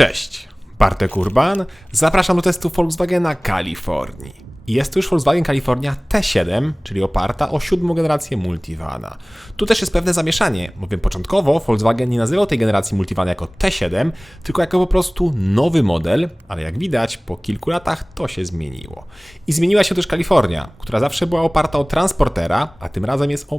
Cześć, Bartek Urban. Zapraszam do testu Volkswagena Kalifornii. Jest to już Volkswagen California T7, czyli oparta o siódmą generację Multivana. Tu też jest pewne zamieszanie, bowiem początkowo Volkswagen nie nazywał tej generacji Multivana jako T7, tylko jako po prostu nowy model, ale jak widać po kilku latach to się zmieniło. I zmieniła się też Kalifornia, która zawsze była oparta o transportera, a tym razem jest o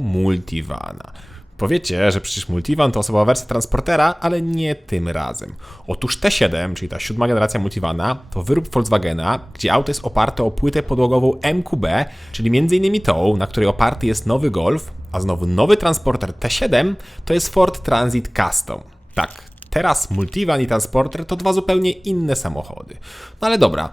Multivana. Powiecie, że przecież Multivan to osobowa wersja transportera, ale nie tym razem. Otóż T7, czyli ta siódma generacja Multivana, to wyrób Volkswagena, gdzie auto jest oparte o płytę podłogową MQB, czyli m.in. tą, na której oparty jest nowy Golf, a znowu nowy transporter T7 to jest Ford Transit Custom. Tak, teraz Multivan i Transporter to dwa zupełnie inne samochody. No ale dobra,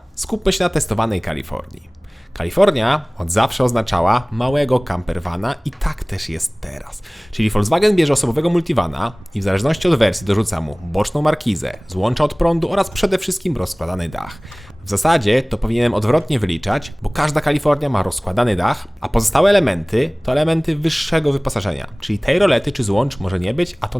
skupmy się na testowanej Kalifornii. Kalifornia od zawsze oznaczała małego campervana i tak też jest teraz. Czyli Volkswagen bierze osobowego multivana i w zależności od wersji dorzuca mu boczną markizę, złącza od prądu oraz przede wszystkim rozkładany dach. W zasadzie to powinienem odwrotnie wyliczać, bo każda Kalifornia ma rozkładany dach, a pozostałe elementy to elementy wyższego wyposażenia, czyli tej rolety czy złącz może nie być, a to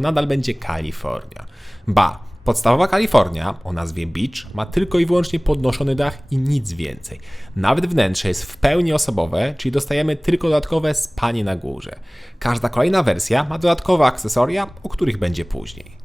nadal będzie Kalifornia. Ba, Podstawowa Kalifornia o nazwie Beach ma tylko i wyłącznie podnoszony dach i nic więcej. Nawet wnętrze jest w pełni osobowe, czyli dostajemy tylko dodatkowe spanie na górze. Każda kolejna wersja ma dodatkowe akcesoria, o których będzie później.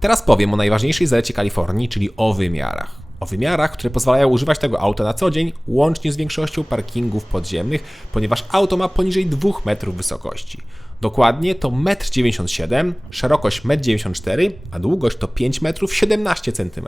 Teraz powiem o najważniejszej zalecie Kalifornii, czyli o wymiarach. O wymiarach, które pozwalają używać tego auta na co dzień, łącznie z większością parkingów podziemnych, ponieważ auto ma poniżej 2 metrów wysokości. Dokładnie to 1,97 m, szerokość 1,94 m, a długość to 5 metrów 17 cm.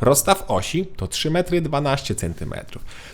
Rozstaw osi to 3 metry 12 cm.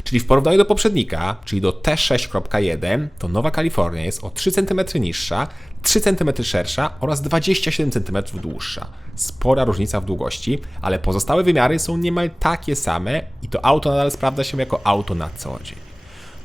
Czyli w porównaniu do poprzednika, czyli do T6.1, to Nowa Kalifornia jest o 3 cm niższa, 3 cm szersza oraz 27 cm dłuższa. Spora różnica w długości, ale pozostałe wymiary są niemal takie same i to auto nadal sprawdza się jako auto na co dzień.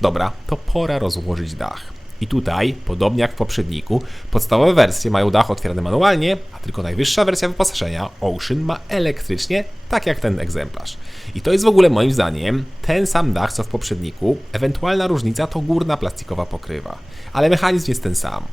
Dobra, to pora rozłożyć dach. I tutaj, podobnie jak w poprzedniku, podstawowe wersje mają dach otwierany manualnie, a tylko najwyższa wersja wyposażenia, Ocean, ma elektrycznie, tak jak ten egzemplarz. I to jest w ogóle moim zdaniem ten sam dach co w poprzedniku, ewentualna różnica to górna plastikowa pokrywa. Ale mechanizm jest ten sam.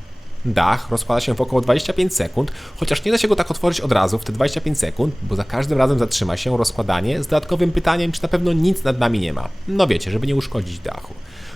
Dach rozkłada się w około 25 sekund, chociaż nie da się go tak otworzyć od razu w te 25 sekund, bo za każdym razem zatrzyma się rozkładanie z dodatkowym pytaniem, czy na pewno nic nad nami nie ma. No wiecie, żeby nie uszkodzić dachu.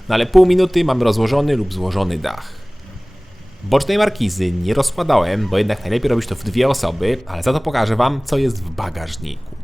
No ale pół minuty mamy rozłożony lub złożony dach. Bocznej markizy nie rozkładałem, bo jednak najlepiej robić to w dwie osoby, ale za to pokażę Wam, co jest w bagażniku.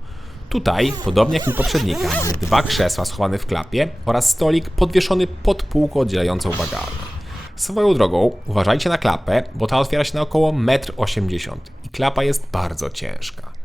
Tutaj, podobnie jak i poprzednika, mamy dwa krzesła schowane w klapie oraz stolik podwieszony pod półką oddzielającą bagażnik. Swoją drogą, uważajcie na klapę, bo ta otwiera się na około 1,80 m i klapa jest bardzo ciężka.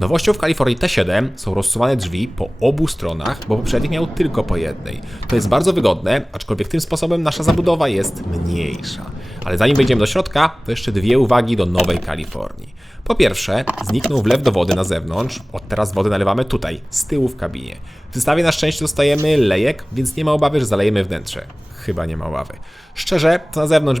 Nowością w Kalifornii T7 są rozsuwane drzwi po obu stronach, bo poprzednich miał tylko po jednej. To jest bardzo wygodne, aczkolwiek tym sposobem nasza zabudowa jest mniejsza. Ale zanim wejdziemy do środka, to jeszcze dwie uwagi do Nowej Kalifornii. Po pierwsze, zniknął wlew do wody na zewnątrz. Od teraz wodę nalewamy tutaj, z tyłu w kabinie. W zestawie na szczęście dostajemy lejek, więc nie ma obawy, że zalejemy wnętrze. Chyba nie ma obawy. Szczerze, to na zewnątrz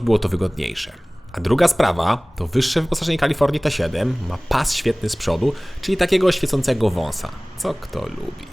było to wygodniejsze. A druga sprawa to wyższe wyposażenie Kalifornii T7 ma pas świetny z przodu, czyli takiego świecącego wąsa, co kto lubi.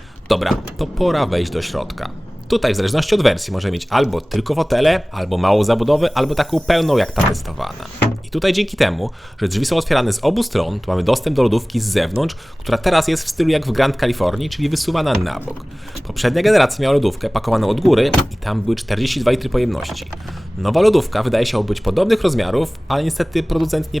Dobra, to pora wejść do środka. Tutaj w zależności od wersji może mieć albo tylko fotele, albo małą zabudowę, albo taką pełną jak ta testowana. I tutaj dzięki temu, że drzwi są otwierane z obu stron, to mamy dostęp do lodówki z zewnątrz, która teraz jest w stylu jak w Grand Californii, czyli wysuwana na bok. Poprzednia generacja miała lodówkę pakowaną od góry i tam były 42 litry pojemności. Nowa lodówka wydaje się być podobnych rozmiarów, ale niestety producent nie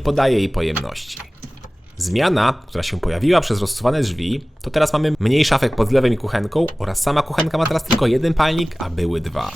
podaje jej pojemności. Zmiana, która się pojawiła przez rozsuwane drzwi, to teraz mamy mniej szafek pod zlewem i kuchenką oraz sama kuchenka ma teraz tylko jeden palnik, a były dwa.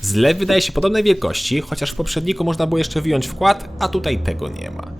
Zlew wydaje się podobnej wielkości, chociaż w poprzedniku można było jeszcze wyjąć wkład, a tutaj tego nie ma.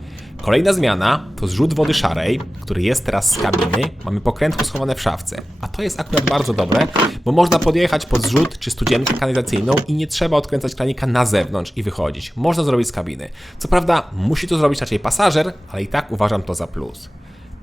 Kolejna zmiana to zrzut wody szarej, który jest teraz z kabiny. Mamy pokrętło schowane w szafce. A to jest akurat bardzo dobre, bo można podjechać pod zrzut czy studzienkę kanalizacyjną i nie trzeba odkręcać kranika na zewnątrz i wychodzić. Można zrobić z kabiny. Co prawda musi to zrobić raczej pasażer, ale i tak uważam to za plus.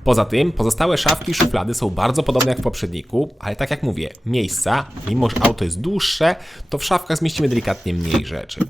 Poza tym pozostałe szafki i szuflady są bardzo podobne jak w poprzedniku, ale tak jak mówię, miejsca, mimo że auto jest dłuższe, to w szafkach zmieścimy delikatnie mniej rzeczy.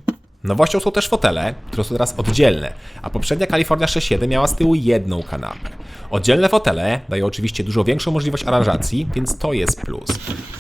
Nowością są też fotele, które są teraz oddzielne, a poprzednia California 6.7 miała z tyłu jedną kanapę. Oddzielne fotele dają oczywiście dużo większą możliwość aranżacji, więc to jest plus.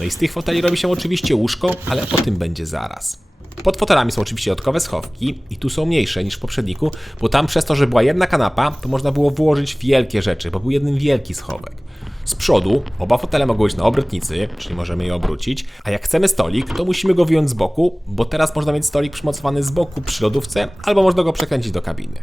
No i z tych foteli robi się oczywiście łóżko, ale o tym będzie zaraz. Pod fotelami są oczywiście dodatkowe schowki i tu są mniejsze niż w poprzedniku, bo tam przez to, że była jedna kanapa, to można było włożyć wielkie rzeczy, bo był jeden wielki schowek. Z przodu oba fotele mogą być na obrotnicy, czyli możemy je obrócić, a jak chcemy stolik, to musimy go wyjąć z boku, bo teraz można mieć stolik przymocowany z boku przy lodówce, albo można go przekręcić do kabiny.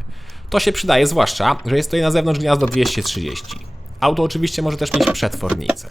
To się przydaje zwłaszcza, że jest tutaj na zewnątrz gniazdo 230. Auto oczywiście może też mieć przetwornicę.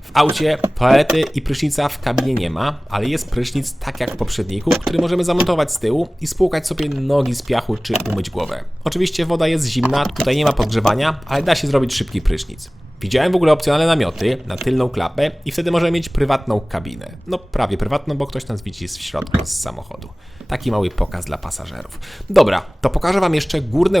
W aucie toalety i prysznica w kabinie nie ma, ale jest prysznic tak jak w poprzedniku, który możemy zamontować z tyłu i spłukać sobie nogi z piachu czy umyć głowę. Oczywiście woda jest zimna, tutaj nie ma podgrzewania, ale da się zrobić szybki prysznic. Widziałem w ogóle opcjonalne namioty na tylną klapę i wtedy możemy mieć prywatną kabinę. No prawie prywatną, bo ktoś nas widzi z środka z samochodu. Taki mały pokaz dla pasażerów. Dobra, to pokażę Wam jeszcze górne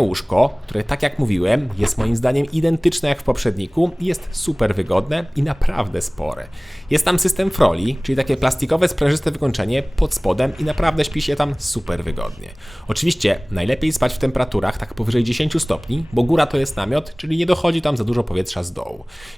łóżko, które tak jak mówiłem jest moim zdaniem identyczne jak w poprzedniku jest super wygodne i naprawdę spore. Jest tam system froli, czyli takie plastikowe sprężyste wykończenie pod spodem i naprawdę śpi się tam super wygodnie. Oczywiście najlepiej spać w temperaturach tak powyżej 10 stopni, bo góra to jest namiot, czyli nie dochodzi tam za dużo powietrza z dołu.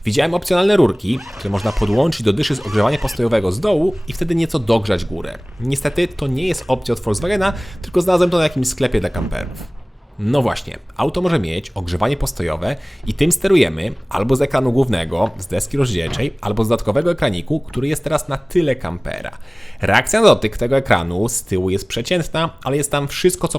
Widziałem opcjonalne rurki, które można podłączyć do dyszy z ogrzewania postojowego z dołu i wtedy nieco dogrzać górę. Niestety to nie jest opcja od Volkswagena, tylko znalazłem to na jakimś sklepie dla kamperów. No właśnie, auto może mieć ogrzewanie postojowe i tym sterujemy albo z ekranu głównego, z deski rozdzielczej, albo z dodatkowego ekraniku, który jest teraz na tyle kampera. Reakcja na dotyk tego ekranu z tyłu jest przeciętna, ale jest tam wszystko, co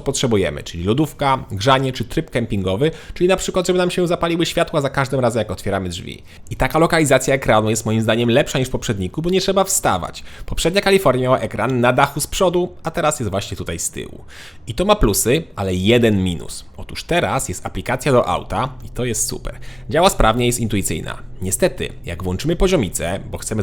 potrzebujemy, czyli lodówka, grzanie czy tryb kempingowy, czyli na przykład, żeby nam się zapaliły światła za każdym razem, jak otwieramy drzwi. I taka lokalizacja ekranu jest moim zdaniem lepsza niż w poprzedniku, bo nie trzeba wstawać. Poprzednia Kalifornia miała ekran na dachu z przodu, a teraz jest właśnie tutaj z tyłu. I to ma plusy, ale jeden minus. Otóż teraz jest aplikacja do auta i to jest super. Działa sprawnie jest intuicyjna. Niestety, jak włączymy poziomicę, bo chcemy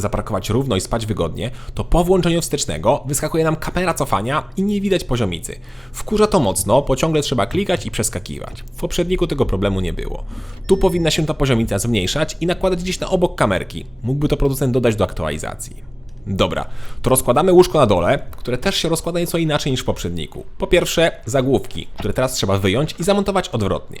zaparkować równo i spać wygodnie, to po włączeniu wstecznego wyskakuje nam kamera cofania i nie widać poziomicy. Wkurza to mocno, bo ciągle trzeba klikać i przeskakiwać. W poprzedniku tego problemu nie było. Tu powinna się ta poziomica zmniejszać i nakładać gdzieś na obok kamerki. Mógłby to producent dodać do aktualizacji. Dobra, to rozkładamy łóżko na dole, które też się rozkłada nieco inaczej niż w poprzedniku. Po pierwsze, zagłówki, które teraz trzeba wyjąć i zamontować odwrotnie.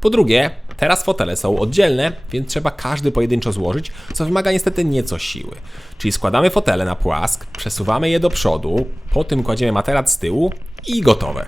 Po drugie, teraz fotele są oddzielne, więc trzeba każdy pojedynczo złożyć, co wymaga niestety nieco siły. Czyli składamy fotele na płask, przesuwamy je do przodu, po tym kładziemy materac z tyłu i gotowe.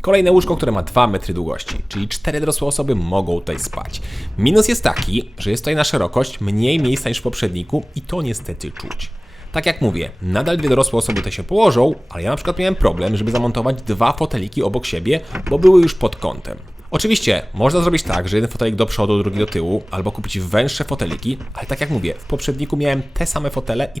Kolejne łóżko, które ma 2 metry długości, czyli 4 dorosłe osoby mogą tutaj spać. Minus jest taki, że jest tutaj na szerokość mniej miejsca niż w poprzedniku i to niestety czuć. Tak jak mówię, nadal dwie dorosłe osoby te się położą, ale ja na przykład miałem problem, żeby zamontować dwa foteliki obok siebie, bo były już pod kątem. Oczywiście, można zrobić tak, że jeden fotelik do przodu, drugi do tyłu, albo kupić węższe foteliki, ale tak jak mówię, w poprzedniku miałem te same fotele i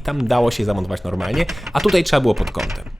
tam dało się zamontować normalnie, a tutaj trzeba było pod kątem.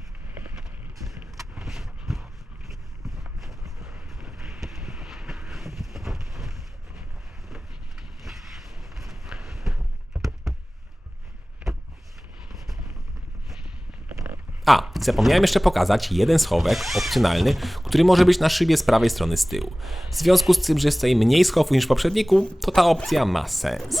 A, zapomniałem jeszcze pokazać jeden schowek opcjonalny, który może być na szybie z prawej strony z tyłu. W związku z tym, że jest tutaj mniej schowów niż w poprzedniku, to ta opcja ma sens.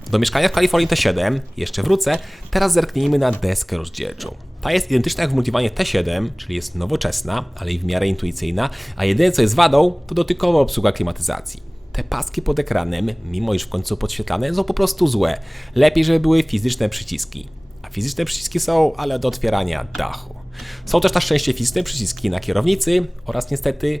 Do mieszkania w Kalifornii T7 jeszcze wrócę, teraz zerknijmy na deskę rozdzielczą. Ta jest identyczna jak w Multiwanie T7, czyli jest nowoczesna, ale i w miarę intuicyjna, a jedyne co jest wadą, to dotykowa obsługa klimatyzacji. Te paski pod ekranem, mimo iż w końcu podświetlane, są po prostu złe. Lepiej, żeby były fizyczne przyciski. Fizyczne przyciski są, ale do otwierania dachu. Są też na szczęście fizyczne przyciski na kierownicy oraz niestety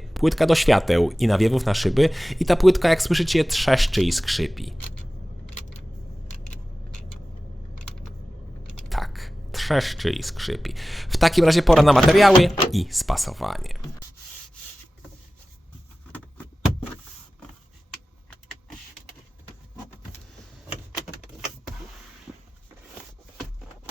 płytka do świateł i nawiewów na szyby i ta płytka jak słyszycie trzeszczy i skrzypi. Tak, trzeszczy i skrzypi. W takim razie pora na materiały i spasowanie.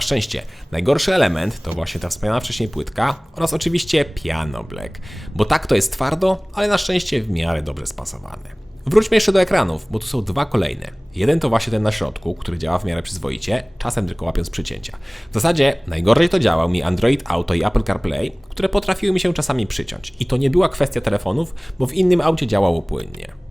Na szczęście, najgorszy element to właśnie ta wspomniana wcześniej płytka oraz oczywiście piano black, bo tak to jest twardo, ale na szczęście w miarę dobrze spasowane. Wróćmy jeszcze do ekranów, bo tu są dwa kolejne. Jeden to właśnie ten na środku, który działa w miarę przyzwoicie, czasem tylko łapiąc przycięcia. W zasadzie najgorzej to działał mi Android Auto i Apple CarPlay, które potrafiły mi się czasami przyciąć. I to nie była kwestia telefonów, bo w innym aucie działało płynnie.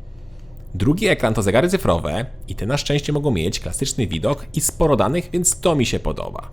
Drugi ekran to zegary cyfrowe i te na szczęście mogą mieć klasyczny widok i sporo danych, więc to mi się podoba.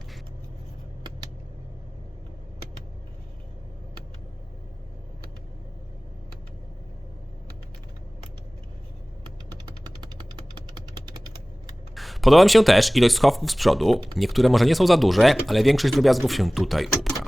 Podoba mi się też ilość schowków z przodu. Niektóre może nie są za duże, ale większość drobiazgów się tutaj upcha.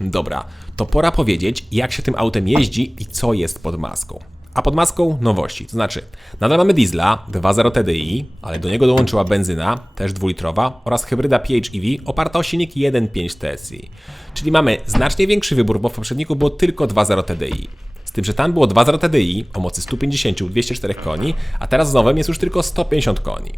Dobra, to pora powiedzieć, jak się tym autem jeździ i co jest pod maską. A pod maską nowości, to znaczy nadal mamy diesla 2.0 TDI, ale do niego dołączyła benzyna, też dwulitrowa, oraz hybryda PHEV oparta o silnik 1.5 TSI. Czyli mamy znacznie większy wybór, bo w poprzedniku było tylko 2.0 TDI. Z tym, że tam było 2.0 TDI o mocy 150-204 koni, a teraz z nowym jest już tylko 150 koni.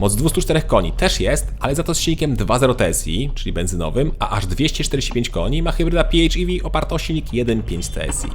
Moc 204 koni też jest, ale za to z silnikiem 2.0 TSI, czyli benzynowym, a aż 245 koni ma hybryda PHEV oparta o silnik 1.5 TSI.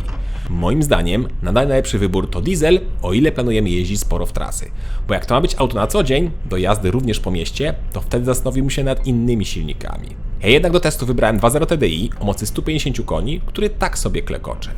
Moim zdaniem nadal najlepszy wybór to diesel, o ile planujemy jeździć sporo w trasy. Bo jak to ma być auto na co dzień, do jazdy również po mieście, to wtedy zastanowimy się nad innymi silnikami. Ja jednak do testu wybrałem 2.0 TDI o mocy 150 koni, który tak sobie klekocze.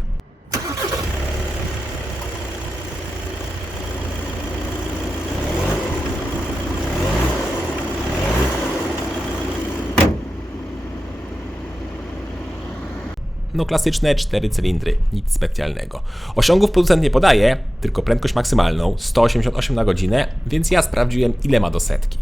No klasyczne 4 cylindry, nic specjalnego. Osiągów producent nie podaje, tylko prędkość maksymalną 188 na godzinę, więc ja sprawdziłem ile ma do setki.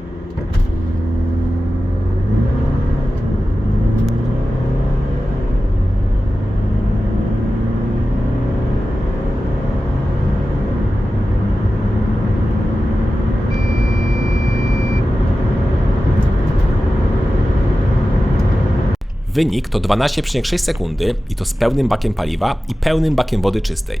Wynik to 12,6 sekundy i to z pełnym bakiem paliwa i pełnym bakiem wody czystej.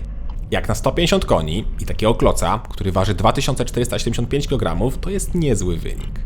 Jak na 150 koni i takiego kloca, który waży 2475 kg, to jest niezły wynik.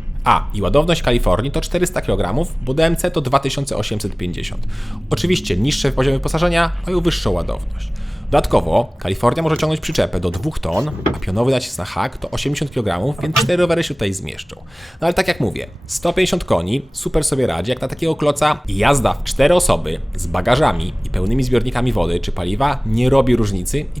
A, i ładowność Kalifornii to 400 kg, bo DMC to 2850. Oczywiście niższe poziomy wyposażenia mają wyższą ładowność. Dodatkowo Kalifornia może ciągnąć przyczepę do 2 ton, a pionowy nacisk na hak to 80 kg, więc 4 rowery się tutaj zmieszczą. No ale tak jak mówię, 150 koni, super sobie radzi, jak na takiego kloca jazda w 4 osoby z bagażami i pełnymi zbiornikami wody czy paliwa nie robi różnicy i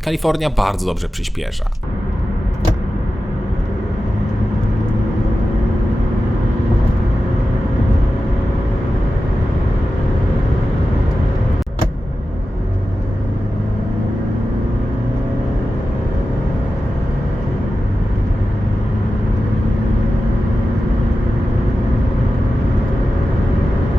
Kalifornia bardzo dobrze przyspiesza.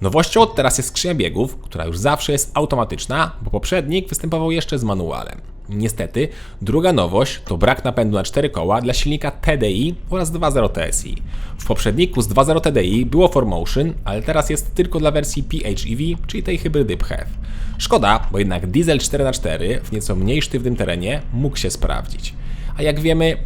Nowością od teraz jest skrzynia biegów, która już zawsze jest automatyczna, bo poprzednik występował jeszcze z manualem. Niestety, druga nowość to brak napędu na 4 koła dla silnika TDI oraz 2.0 TSI. W poprzedniku z 2.0 TDI było 4Motion, ale teraz jest tylko dla wersji PHEV, czyli tej hybrydy PHEV. Szkoda, bo jednak diesel 4x4 w nieco mniej sztywnym terenie mógł się sprawdzić. A jak wiemy,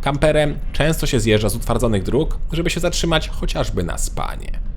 kamperem często się zjeżdża z utwardzonych dróg, żeby się zatrzymać chociażby na spanie.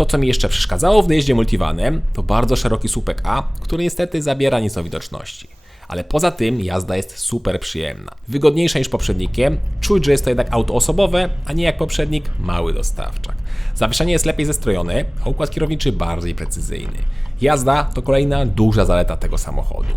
To, co mi jeszcze przeszkadzało w dojeździe multivanem, to bardzo szeroki słupek A, który niestety zabiera nieco widoczności. Ale poza tym jazda jest super przyjemna. Wygodniejsza niż poprzednikiem, czuć, że jest to jednak auto osobowe, a nie jak poprzednik mały dostawczak. Zawieszenie jest lepiej zestrojone, a układ kierowniczy bardziej precyzyjny. Jazda to kolejna duża zaleta tego samochodu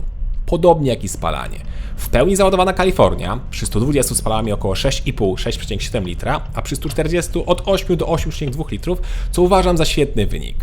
podobnie jak i spalanie. W pełni załadowana Kalifornia przy 120 spalała mi około 6,5-6,7 litra, a przy 140 od 8 do 8,2 litrów, co uważam za świetny wynik.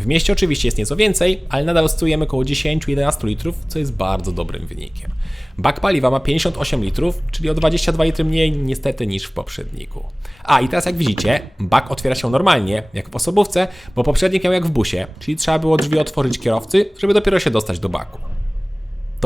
W mieście oczywiście jest nieco więcej, ale nadal oscylujemy około 10-11 litrów, co jest bardzo dobrym wynikiem. Bak paliwa ma 58 litrów, czyli o 22 litry mniej niestety niż w poprzedniku. A i teraz jak widzicie, bak otwiera się normalnie, jak w osobówce, bo poprzednik miał jak w busie, czyli trzeba było drzwi otworzyć kierowcy, żeby dopiero się dostać do baku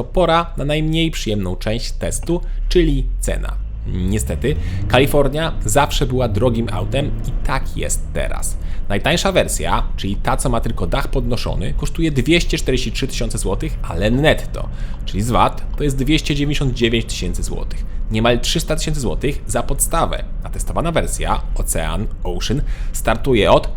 to pora na najmniej przyjemną część testu, czyli cena. Niestety, Kalifornia zawsze była drogim autem i tak jest teraz. Najtańsza wersja, czyli ta, co ma tylko dach podnoszony, kosztuje 243 tysiące złotych, ale netto, czyli z VAT to jest 299 tysięcy złotych. Niemal 300 tysięcy złotych za podstawę, a testowana wersja Ocean Ocean startuje od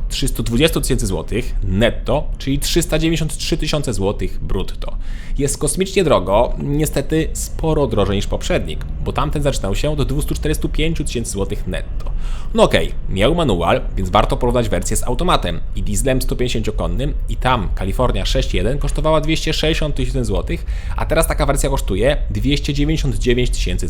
320 tysięcy złotych netto, czyli 393 tysiące złotych brutto. Jest kosmicznie drogo, niestety sporo drożej niż poprzednik, bo tamten zaczynał się od 245 tysięcy złotych netto. No okej, miał manual, więc warto porównać wersję z automatem i dieslem 150-konnym i tam Kalifornia 6.1 kosztowała 260 tysięcy złotych, a teraz taka wersja kosztuje 299 tysięcy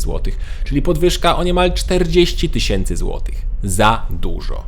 złotych, czyli podwyżka o niemal 40 tysięcy złotych. Za dużo.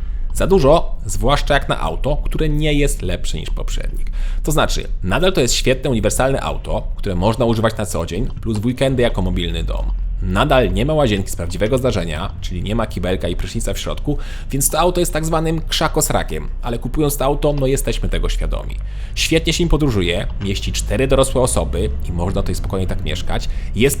Za dużo, zwłaszcza jak na auto, które nie jest lepsze niż poprzednik. To znaczy, nadal to jest świetne, uniwersalne auto, które można używać na co dzień, plus w weekendy jako mobilny dom. Nadal nie ma łazienki z prawdziwego zdarzenia, czyli nie ma kibelka i prysznica w środku, więc to auto jest tak zwanym krzakosrakiem, ale kupując to auto, no jesteśmy tego świadomi. Świetnie się nim podróżuje, mieści cztery dorosłe osoby i można tutaj spokojnie tak mieszkać, jest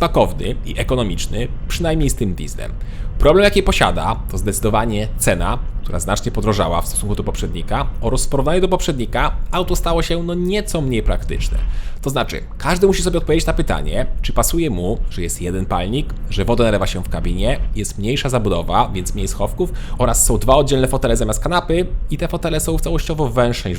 pakowny i ekonomiczny, przynajmniej z tym dieslem. Problem jaki posiada, to zdecydowanie cena, która znacznie podrożała w stosunku do poprzednika oraz w porównaniu do poprzednika auto stało się no nieco mniej praktyczne. To znaczy, każdy musi sobie odpowiedzieć na pytanie, czy pasuje mu, że jest jeden palnik, że woda nalewa się w kabinie, jest mniejsza zabudowa, więc mniej schowków oraz są dwa oddzielne fotele zamiast kanapy i te fotele są całościowo węższe niż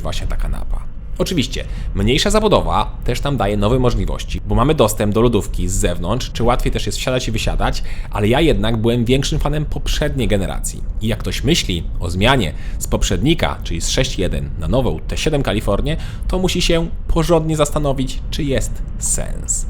właśnie ta kanapa. Oczywiście, mniejsza zabudowa też nam daje nowe możliwości, bo mamy dostęp do lodówki z zewnątrz, czy łatwiej też jest wsiadać i wysiadać, ale ja jednak byłem większym fanem poprzedniej generacji. I jak ktoś myśli o zmianie z poprzednika, czyli z 6.1 na nową T7 Kalifornię, to musi się porządnie zastanowić, czy jest sens.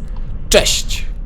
Cześć!